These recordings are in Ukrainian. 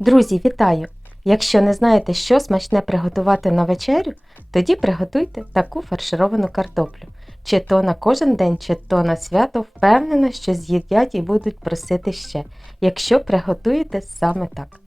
Друзі, вітаю! Якщо не знаєте, що смачне приготувати на вечерю, тоді приготуйте таку фаршировану картоплю. Чи то на кожен день, чи то на свято, впевнена, що з'їдять і будуть просити ще, якщо приготуєте саме так.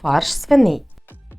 Фарш свиний.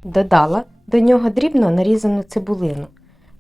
Додала до нього дрібно нарізану цибулину,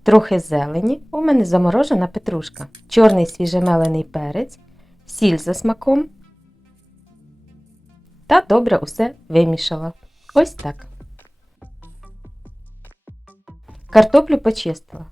трохи зелені, у мене заморожена петрушка, чорний свіжемелений перець, сіль за смаком та добре усе вимішала. Ось так. Картоплю почистила.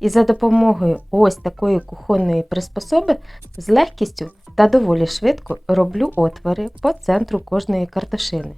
І за допомогою ось такої кухонної приспособи з легкістю та доволі швидко роблю отвори по центру кожної картошини.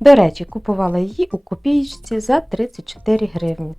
До речі, купувала її у копієчці за 34 гривні.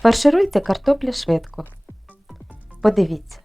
Фаршируйте картопля швидко. Подивіться.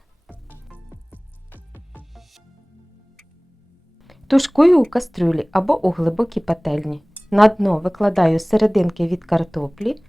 Тушкую у кастрюлі або у глибокій пательні. На дно викладаю серединки від картоплі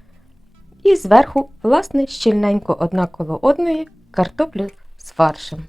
і зверху, власне, щільненько одна коло одної картоплю з фаршем.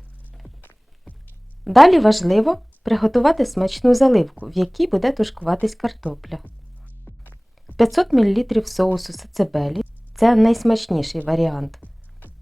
Далі важливо приготувати смачну заливку, в якій буде тушкуватись картопля. 500 мл соусу сацебелі це найсмачніший варіант.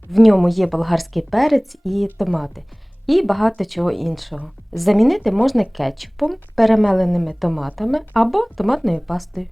В ньому є болгарський перець і томати і багато чого іншого. Замінити можна кетчупом, перемеленими томатами або томатною пастою.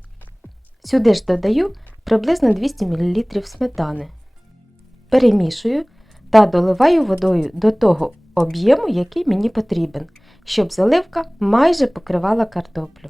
Сюди ж додаю приблизно 200 мл сметани. Перемішую та доливаю водою до того об'єму, який мені потрібен, щоб заливка майже покривала картоплю.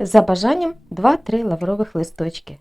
За бажанням 2-3 лаврових листочки.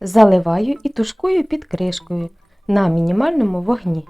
Заливаю і тушкую під кришкою на мінімальному вогні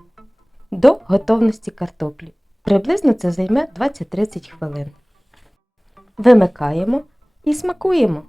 до готовності картоплі. Приблизно це займе 20-30 хвилин. Вимикаємо і смакуємо,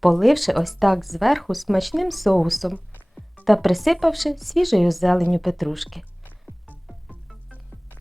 поливши ось так зверху смачним соусом та присипавши свіжою зеленю петрушки.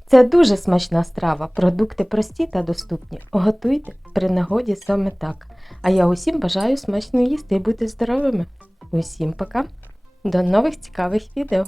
Це дуже смачна страва, продукти прості та доступні. Готуйте при нагоді саме так. А я усім бажаю смачно їсти і бути здоровими. Усім пока! До нових цікавих відео!